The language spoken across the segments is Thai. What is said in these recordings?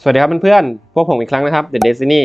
สวัสดีครับเพื่อนๆ พวกผมอีกครั้งนะครับ The Destiny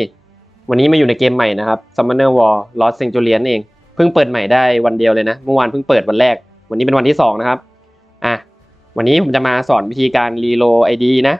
วันนี้มาอยู่ในเกมใหม่นะครับ Summoner War Lost Centurion เอง เพิ่งเปิดใหม่ได้วันเดียวเลยนะ เมื่อวานเพิ่งเปิดวันแรก วันนี้เป็นวันที่ 2 นะครับ อะ วันนี้ผมจะมาสอนวิธีการรีโล ID นะ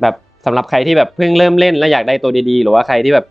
แบบสำหรับใครที่แบบเพิ่งเริ่มเล่นแล้วอยากได้ตัวดีๆ หรือว่าใครที่แบบ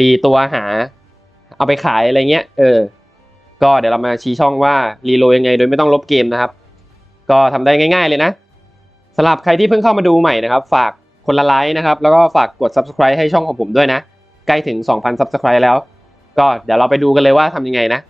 รีตัวหา เอาไปขายอะไรเงี้ย เออ ก็เดี๋ยวเรามาชี้ช่องว่ารีโลยังไง โดยไม่ต้องลบเกมนะครับ ก็ทำได้ง่าย ๆเลยนะสำหรับใครที่เพิ่งเข้ามาดูใหม่นะครับ ฝาก คนละไลค์นะครับ แล้วก็ฝากกด subscribe ให้ช่องของผมด้วยนะ ใกล้ถึง 2,000 subscribe แล้ว ก็เดี๋ยวเราไปดูกันเลยว่าทำยังไงนะ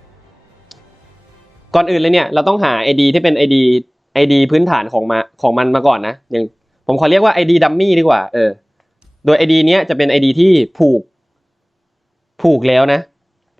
ก่อนอื่นเลยเนี่ยเราต้องหา ID ที่เป็น ID ID พื้นฐานของมาของมันมาก่อนนะ อย่างผมขอเรียกว่า ID dummy ดีกว่า เออ โดย ID เนี้ยจะเป็น ID ที่ผูก ผูกแล้วนะ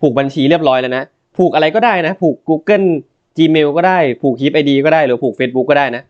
ผูกบัญชีเรียบร้อยแล้วนะ ผูกอะไรก็ได้นะ ผูก Google Gmail ก็ได้ ผูกคลิป ID ก็ได้ หรือผูก Facebook ก็ได้นะ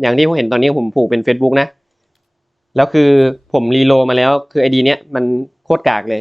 อย่างที่ผมเห็นตอนนี้ผมผูกเป็น Facebook นะ แล้วคือผมรีโลมาแล้วคือ ID เนี้ยมันโคตรกากเลย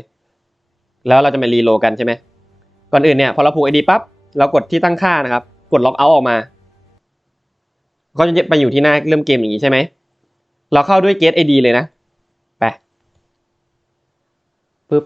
แล้วเราจะมารีโลกันใช่ไหมก่อนอื่นเนี่ยพอเราผูก ID ปั๊บเรากดที่ตั้งค่านะครับ กดล็อกเอาออกมา ก็จะไปอยู่ที่หน้าเริ่มเกมอย่างนี้ใช่ไหมเราเข้าด้วย get ID เลยนะไปปึ๊บ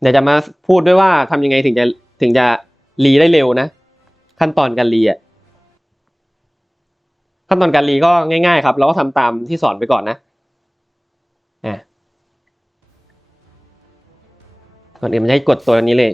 เดี๋ยวจะมาพูดด้วยว่าทำยังไงถึงจะถึงจะรีได้เร็วนะ ขั้นตอนการรีอะ ขั้นตอนการรีก็ง่ายๆครับ เราก็ทำตามที่สอนไปก่อนนะอะก่อนอื่นมันจะให้กดตัวนี้เลย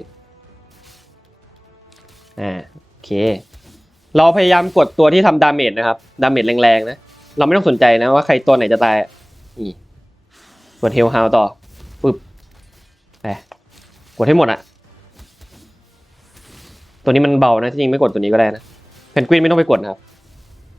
อ่า โอเค เราพยายามกดตัวที่ทำดาเมจนะครับ ดาเมจแรงๆนะ เราไม่ต้องสนใจนะว่าใครตัวไหนจะตาย นี่ กดเฮลฮาวต่อ ปึ๊บไปกดให้หมดอะตัวนี้มันเบานะที่จริงไม่กดตัวนี้ก็ได้นะ เพนกวินไม่ต้องไปกดนะครับ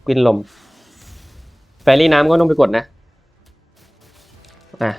กวินลม แฟรี่น้ำก็ต้องไปกดนะ อะ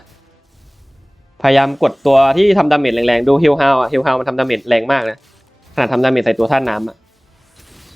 พยายามกดตัวที่ทำดาเมจแรงๆ ดูฮิลฮาวอะฮิลฮาวมันทำดาเมจแรงมากนะ ขนาดทำดาเมจใส่ตัวท่าน้ำอะ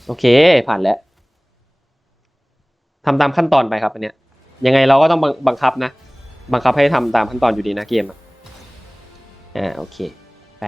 โอเค ผ่านแล้วทำตามขั้นตอนไปครับอันเนี้ย ยังไงเราก็ต้องบังคับนะ บังคับให้ทำตามขั้นตอนอยู่ดีนะเกม อะอ่าโอเคไป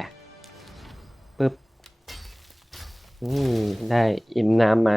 ปึ๊บนี่ได้อิ่มน้ำมา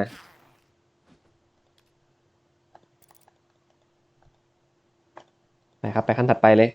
ไปครับ ไปขั้นถัดไปเลย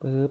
ปึ๊บ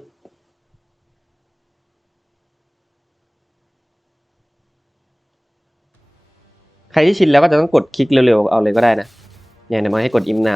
ใครที่ชินแล้วก็จะต้องกดคลิกเร็วๆ เอาเลยก็ได้นะเนี่ยเดี๋ยวมันให้กดอิมน้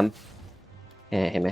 ำแหมเห็นไหม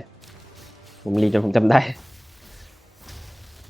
ผมรีจนผมจำได้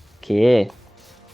โอเค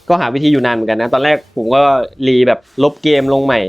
ก็หาวิธีอยู่นานเหมือนกันนะ ตอนแรกผมก็รีแบบลบเกมลงใหม่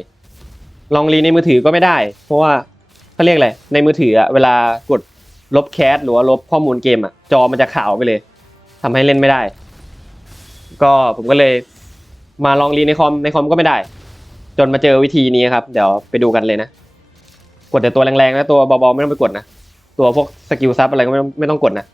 ลองรีในมือถือก็ไม่ได้ เพราะว่าเขาเรียกอะไรในมือถืออะเวลากดลบแคสหรือว่าลบข้อมูลเกมอะจอมันจะขาวไปเลยทำให้เล่นไม่ได้ ก็ผมก็เลยมาลองรีในคอมในคอมก็ไม่ได้ จนมาเจอวิธีนี้ครับ เดี๋ยวไปดูกันเลยนะ กดแต่ตัวแรงๆนะตัวเบาๆไม่ต้องไปกดนะ ตัวพวกสกิลซับอะไรก็ไม่ต้องไม่ต้องกดนะ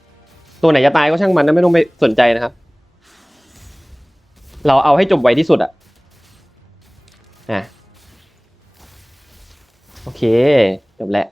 ตัวไหนจะตายก็ช่างมันนะไม่ต้องไปสนใจนะครับ เราเอาให้จบไวที่สุดอะอะ โอเค จบแล้ว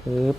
ปึ๊บ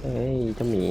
เฮ้ยเจ้าหมี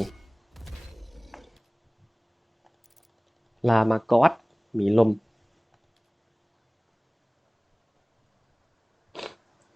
ลามากอสหมีลม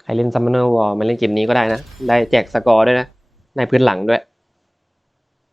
ใครเล่น Summoner War มาเล่นเกมนี้ก็ได้นะ ได้แจกสกอร์ด้วยนะ ในพื้นหลังด้วย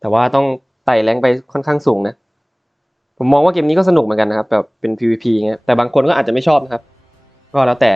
แต่ว่าต้องไต่แรงไปค่อนข้างสูงนะ ผมมองว่าเกมนี้ก็สนุกเหมือนกันนะครับแบบเป็น PVP เงี้ยแต่บางคนก็อาจจะไม่ชอบนะครับ ก็แล้วแต่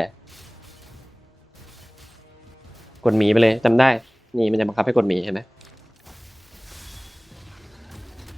กดหมีไปเลยจำได้ นี่มันจะบังคับให้กดหมีเห็นไหม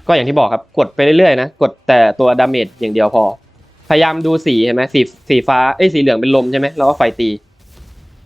ก็อย่างที่บอกครับกดไปเรื่อยๆนะกดแต่ตัวดาเมจอย่างเดียวพอ พยายามดูสีเห็นไหมสีสีฟ้าเอ้ยสีเหลืองเป็นลมใช่ไหมแล้วก็ไฟตี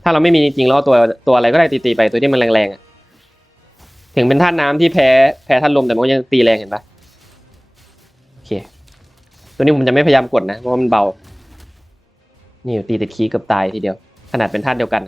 ถ้าเราไม่มีจริงๆแล้วเอาตัวตัวอะไรก็ได้ตีๆไปตัวที่มันแรงๆ ถึงเป็นธาตุน้ำที่แพ้แพ้ธาตุลมแต่มันก็ยังตีแรงเห็นปะโอเค ตัวนี้ผมจะไม่พยายามกดนะเพราะมันเบา นี่ตีติดคีเกือบตายทีเดียว ขนาดเป็นธาตุเดียวกัน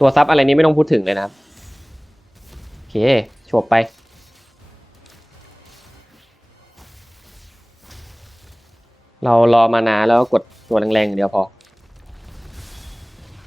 ตัวซับอะไรนี้ไม่ต้องพูดถึงเลยนะครับโอเคโฉบไปเรารอมานานแล้วกดตัวแรงๆอย่างเดียวพอ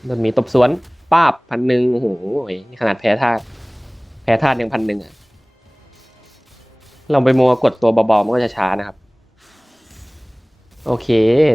โดนมีตบสวน ป้าบพันหนึ่งโอ้โหนี่ขนาดแพ้ธาตุแพ้ธาตุยังพันหนึ่งอะเราไปมัวกดตัวเบาๆมันก็จะช้านะครับ โอเค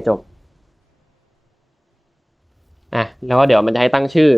จบอะแล้วก็เดี๋ยวมันจะให้ตั้งชื่อ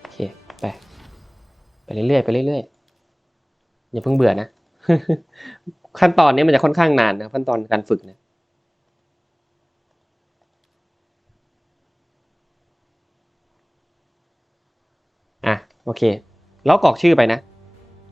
โอเค ไป ไปเรื่อยๆไปเรื่อยๆอย่าเพิ่งเบื่อนะ ขั้นตอนนี้มันจะค่อนข้างนานนะขั้นตอนการฝึกเนะอะ โอเค แล้วกรอกชื่อไปนะ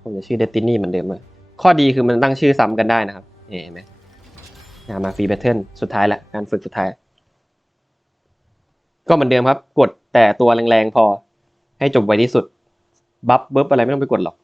ผมจะชื่อเดตินี่เหมือนเดิมเลยข้อดีคือมันตั้งชื่อซ้ำกันได้นะครับ เห็นไหมอะมาฟรีแบทเทิลสุดท้ายละการฝึกสุดท้าย ก็เหมือนเดิมครับ กดแต่ตัวแรงๆพอ ให้จบไวที่สุด บัฟเบิบอะไรไม่ต้องไปกดหรอก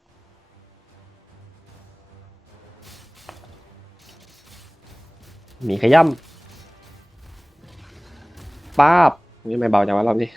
มีขย่ำป้าบนี่ไม่เบาจังวะรอบนี้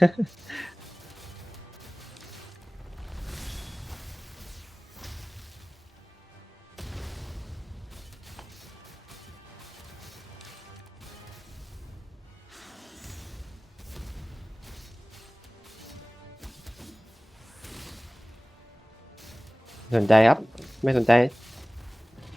สนใจครับ ไม่สนใจ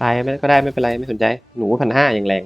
ตายไม่ก็ได้ไม่เป็นไรไม่สนใจ หนูพันห้าอย่างแรง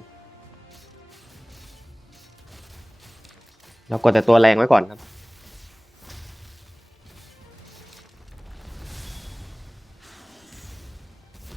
เรากดแต่ตัวแรงไว้ก่อนครับ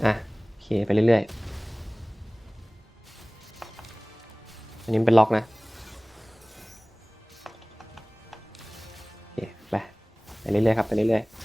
อะโอเคไปเรื่อยๆ อันนี้เป็นล็อกนะโอเคไปไปเรื่อยๆครับไปเรื่อยๆ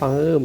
ปึ้ม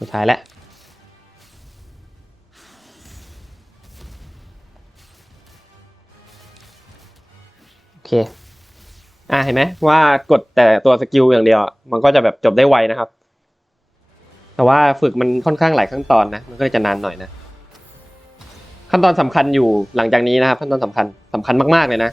สุดท้ายแล้วโอเค อะเห็นไหมว่ากดแต่ตัวสกิลอย่างเดียว มันก็จะแบบจบได้ไวนะครับ แต่ว่าฝึกมันค่อนข้างหลายขั้นตอนนะ มันก็จะนานหน่อยนะ ขั้นตอนสำคัญอยู่หลังจากนี้นะครับ ขั้นตอนสำคัญสำคัญมากๆเลยนะ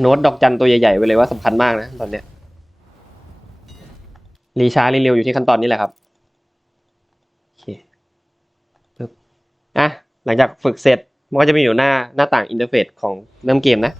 โน้ตดอกจันตัวใหญ่ๆไว้เลยว่าสำคัญมากนะตอนเนี้ย รีช้ารีเร็วอยู่ที่ขั้นตอนนี้แหละครับโอเคปึ๊บอะหลังจากฝึกเสร็จมันก็จะมีอยู่หน้าหน้าต่างอินเทอร์เฟซของเริ่มเกมนะ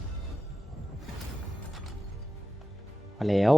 พอแล้ว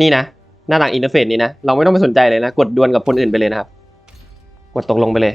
นี่นะ หน้าต่างอินเทอร์เฟซนี้นะ เราไม่ต้องไปสนใจเลยนะ กดดวลกับคนอื่นไปเลยนะครับ กดตกลงไปเลย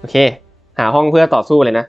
โอเค หาห้องเพื่อต่อสู้เลยนะ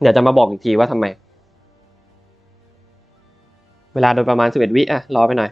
เดี๋ยวจะมาบอกอีกทีว่าทำไม เวลาโดยประมาณ11วิอะ รอไปหน่อย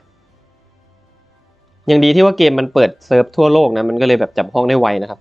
ยังดีที่ว่าเกมมันเปิดเซิร์ฟทั่วโลกนะมันก็เลยแบบจับห้องได้ไวนะครับ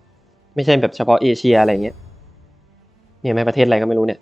ไม่ใช่แบบเฉพาะเอเชียอะไรเงี้ยเนี่ยไม่ประเทศอะไรก็ไม่รู้เนี่ย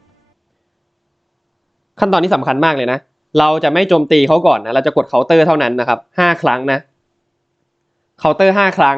ขั้นตอนนี้สำคัญมากเลยนะเราจะไม่โจมตีเขาก่อนนะเราจะกดเคาน์เตอร์เท่านั้นนะครับห้าครั้งนะเคาน์เตอร์ห้าครั้ง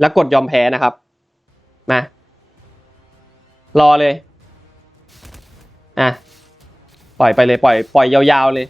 แล้วกดยอมแพ้นะครับมารอเลยอะปล่อยไปเลยปล่อย ปล่อยยาวๆเลย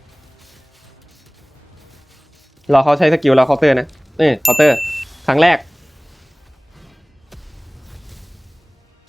รอเขาใช้สกิลเราเคาน์เตอร์นะนี่เคาน์เตอร์ครั้งแรก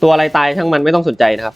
ตัวอะไรตายช่างมันไม่ต้องสนใจนะครับ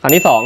ครั้งที่สอง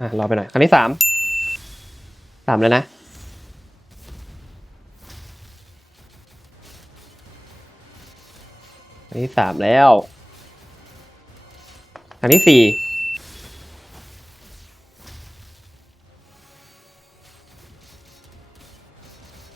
อะรอไปหน่อยครั้งที่สามสามแล้วนะ อันที่สามแล้ว อันที่สี่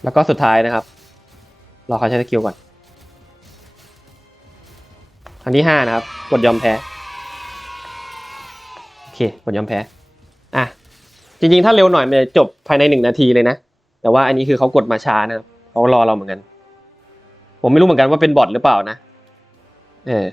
แล้วก็สุดท้ายนะครับ รอเขาใช้สกิลก่อน อันที่ห้านะครับ กดยอมแพ้ โอเค กดยอมแพ้ อะ จริงๆ ถ้าเร็วหน่อยมันจะจบภายในหนึ่งนาทีเลยนะ แต่ว่าอันนี้คือเขากดมาช้านะครับเขารอเราเหมือนกัน ผมไม่รู้เหมือนกันว่าเป็นบอทหรือเปล่านะ เออ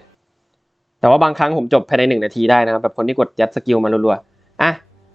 แต่ว่าบางครั้งผมจบภายในหนึ่งนาทีได้นะครับแบบคนที่กดยัดสกิลมารัวๆอะ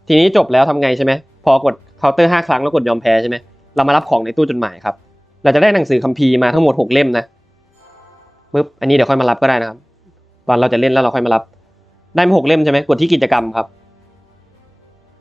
ทีนี้จบแล้วทำไงใช่ไหมพอกดเคาน์เตอร์ห้าครั้งแล้วกดยอมแพ้ใช่ไหมเรามารับของในตู้จดหมายครับ เราจะได้หนังสือคัมภีร์มาทั้งหมดหกเล่มนะปึ๊บอันนี้เดี๋ยวค่อยมารับก็ได้นะครับ ตอนเราจะเล่นแล้วเราค่อยมารับ ได้มาหกเล่มใช่ไหมกดที่กิจกรรมครับ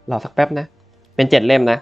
รอสักแป๊บนะ เป็นเจ็ดเล่มนะ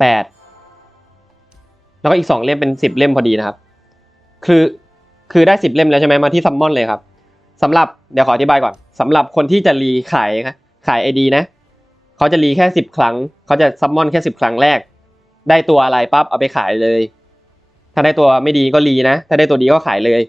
แปดแล้วก็อีกสองเล่มเป็นสิบเล่มพอดีนะครับ คือ คือได้สิบเล่มแล้วใช่ไหมมาที่ซัมมอนเลยครับสำหรับเดี๋ยวขออธิบายก่อนสำหรับคนที่จะรีขายนะขายไอดีนะเขาจะรีแค่สิบครั้งเขาจะซัมมอนแค่สิบครั้งแรก ได้ตัวอะไรปั๊บเอาไปขายเลย ถ้าได้ตัวไม่ดีก็รีนะ ถ้าได้ตัวดีก็ขายเลย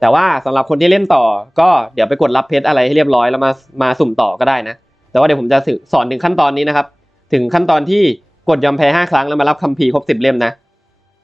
แต่ว่าสำหรับคนที่เล่นต่อ ก็เดี๋ยวไปกดรับเพชรอะไรให้เรียบร้อยแล้วมามาสุ่มต่อก็ได้นะ แต่ว่าเดี๋ยวผมจะสอนถึงขั้นตอนนี้นะครับ ถึงขั้นตอนที่กดยอมแพ้ห้าครั้งแล้วมารับคัมภีร์ครบสิบเล่มนะ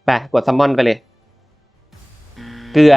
ไปกดซัมมอนไปเลย ลือ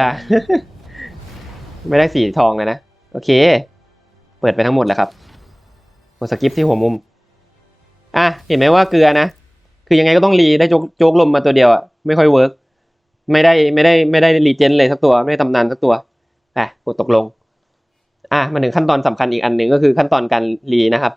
ไม่ได้สีทองเลยนะ โอเค เปิดไปทั้งหมดแล้วครับกดสกิปที่หัวมุม อะ เห็นไหมว่าเกลือนะ คือยังไงก็ต้องรีได้โจกโจกลมมาตัวเดียวอะ ไม่ค่อยเวิร์กไม่ได้ไม่ได้ไม่ได้รีเจนเลยสักตัว ไม่ได้ตำนานสักตัวอะกดตกลง อะมาถึงขั้นตอนสำคัญอีกอันหนึ่งก็คือขั้นตอนการรีนะครับ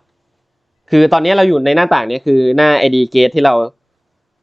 คือตอนนี้เราอยู่ในหน้าต่างเนี้คือหน้า ID Gate ที่เรา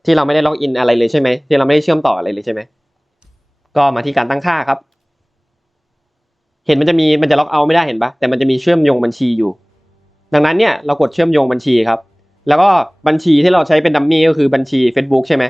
ที่เราไม่ได้ล็อกอินอะไรเลยใช่ไหมที่เราไม่ได้เชื่อมต่ออะไรเลยใช่ไหม ก็มาที่การตั้งค่าครับ เห็นมันจะมีมันจะล็อกเอาไม่ได้เห็นปะแต่มันจะมีเชื่อมโยงบัญชีอยู่ ดังนั้นเนี่ยเรากดเชื่อมโยงบัญชีครับ แล้วก็บัญชีที่เราใช้เป็นดัมมี่ก็คือบัญชี Facebook ใช่ไหม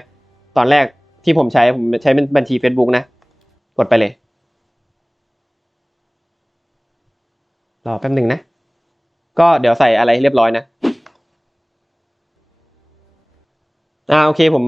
ตอนแรกที่ผมใช้ผมใช้เป็นบัญชี Facebook นะ กดไปเลยรอแป๊บหนึ่งนะ ก็เดี๋ยวใส่อะไรเรียบร้อยนะอ่าโอเคผม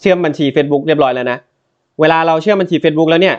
เชื่อมบัญชี Facebook เรียบร้อยแล้วนะ เวลาเราเชื่อมบัญชี Facebook แล้วเนี่ย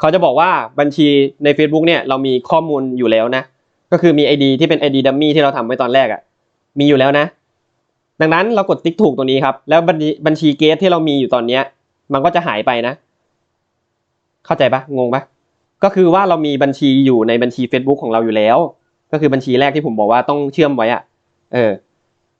เขาจะบอกว่าบัญชีใน Facebook เนี่ยเรามีข้อมูลอยู่แล้วนะ ก็คือมี ID ที่เป็น ID dummy ที่เราทำไว้ตอนแรกอะ่ะมีอยู่แล้วนะ ดังนั้นเรากดติ๊กถูกตรงนี้ครับ แล้วบัญชีบัญชีเกสที่เรามีอยู่ตอนเนี้ย มันก็จะหายไปนะ เข้าใจปะงงปะก็คือว่าเรามีบัญชีอยู่ในบัญชี Facebook ของเราอยู่แล้ว ก็คือบัญชีแรกที่ผมบอกว่าต้องเชื่อมไว้อะเออ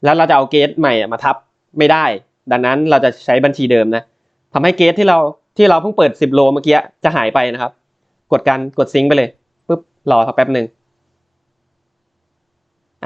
แล้วเราจะเอาเกสใหม่มาทับไม่ได้ ดังนั้นเราจะใช้บัญชีเดิมนะทำให้เกสที่เรา ที่เราเพิ่งเปิด 10 โลเมื่อกี้จะหายไปนะครับ กดการกดซิงค์ไปเลยปุ๊บรอสักแป๊บหนึ่ง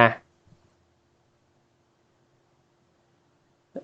อะ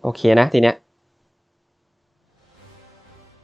โอเคนะทีเนี้ย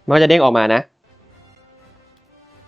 มันก็จะเด้งออกมานะ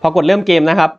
พอกดเริ่มเกมนะครับ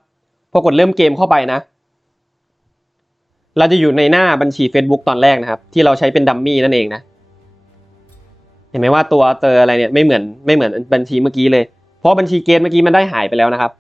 พอกดเริ่มเกมเข้าไปนะ เราจะอยู่ในหน้าบัญชี Facebook ตอนแรกนะครับ ที่เราใช้เป็นดัมมี่นั่นเองนะ ห็นไหมว่าตัวเตอร์อะไรเนี่ยไม่เหมือนไม่เหมือนบัญชีเมื่อกี้เลย เพราะบัญชีเกมเมื่อกี้มันได้หายไปแล้วนะครับ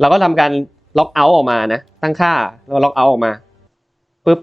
เราก็ทำการล็อกเอาท์ออกมานะ ตั้งค่าแล้วล็อกเอาท์ออกมาปุ๊บ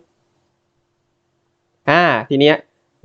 อ่าทีเนี้ย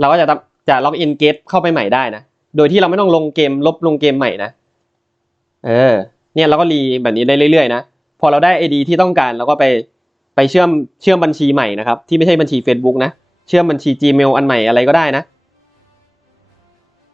เราก็จะจะล็อกอินเกตเข้าไปใหม่ได้นะ โดยที่เราไม่ต้องลงเกมลบลงเกมใหม่นะเออเนี่ยเราก็รีแบบนี้ได้เรื่อยๆนะพอเราได้ ID ที่ต้องการเราก็ไปไปเชื่อมเชื่อมบัญชีใหม่นะครับ ที่ไม่ใช่บัญชี Facebook นะ เชื่อมบัญชี Gmail อันใหม่อะไรก็ได้นะ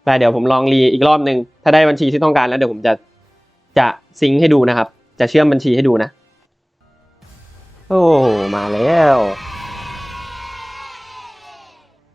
แต่เดี๋ยวผมลองรีอีกรอบหนึ่งถ้าได้บัญชีที่ต้องการแล้วเดี๋ยวผมจะจะซิงให้ดูนะครับ จะเชื่อมบัญชีให้ดูนะ โอ้มาแล้ว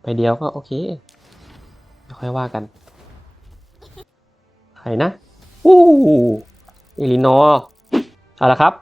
ไปเดียวก็โอเคไม่ค่อยว่ากัน ใครนะอู้อิลินอเอาละครับ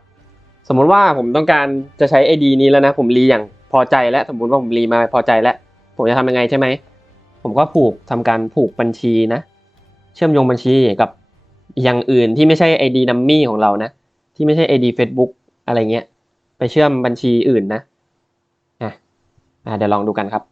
สมมุติว่าผมต้องการจะใช้ ID นี้แล้วนะ ผมรีอย่างพอใจแล้วสมมุติว่าผมรีมาพอใจแล้ว ผมจะทำยังไงใช่ไหม ผมก็ผูกทำการผูกบัญชีนะ เชื่อมโยงบัญชีกับอย่างอื่นที่ไม่ใช่ ID ดัมมี่ของเรานะ ที่ไม่ใช่ ID Facebook อะไรเงี้ย ไปเชื่อมบัญชีอื่นนะอะอะเดี๋ยวลองดูกันครับ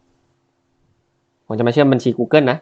ผมจะมาเชื่อมบัญชี Google นะ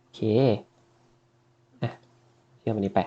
โอเคอะเชื่อมอันนี้ไป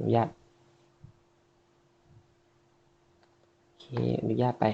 อนุญาตโอเคอนุญาตไป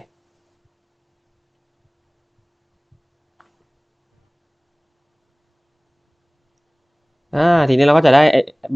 อ่าทีนี้เราก็จะได้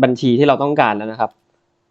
บัญชีที่เราต้องการแล้วนะครับ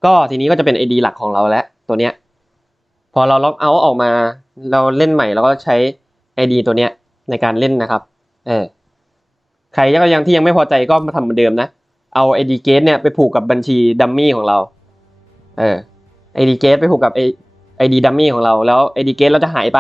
ก็ทีนี้ก็จะเป็น ID หลักของเราแล้วตัวเนี้ยพอเราล็อกเอาออกมา เราเล่นใหม่เราก็ใช้ ID ตัวเนี้ยในการเล่นนะครับ เออใครยังที่ยังไม่พอใจก็มาทำเหมือนเดิมนะ เอา ID gate เนี่ยไปผูกกับบัญชีดัมมี่ของเรา เออ ID gate ไปผูกกับ ID dummy ของเรา แล้ว ID gate เราจะหายไป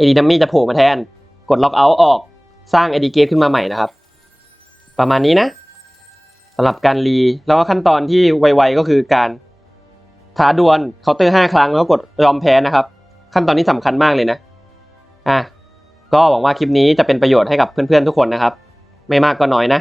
ID dummy จะโผล่มาแทน กดล็อกเอาท์ออก สร้าง ID gate ขึ้นมาใหม่นะครับ ประมาณนี้นะสำหรับการรี แล้วก็ขั้นตอนที่ไวๆก็คือการท้าดวลเคาน์เตอร์ห้าครั้งแล้วกดยอมแพ้นะครับ ขั้นตอนนี้สำคัญมากเลยนะ อะ ก็หวังว่าคลิปนี้จะเป็นประโยชน์ให้กับเพื่อนๆทุกคนนะครับ ไม่มากก็น้อยนะ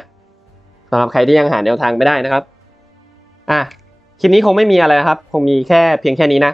สำหรับใครที่ยังหาแนวทางไม่ได้นะครับ อะคลิปนี้คงไม่มีอะไรครับ คงมีแค่เพียงแค่นี้นะ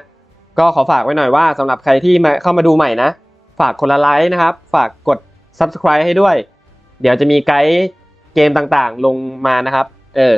ก็ขอฝากไว้หน่อยว่าสำหรับใครที่มาเข้ามาดูใหม่นะ ฝากคนละไลค์นะครับ ฝากกด subscribe ให้ด้วย เดี๋ยวจะมีไกด์เกมต่างๆ ลงมานะครับ เออ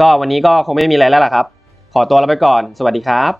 ก็วันนี้ก็คงไม่มีอะไรแล้วล่ะครับ ขอตัวลาไปก่อน สวัสดีครับ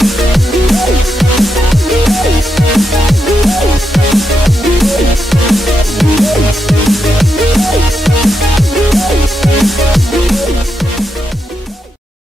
Thank. We'll be right.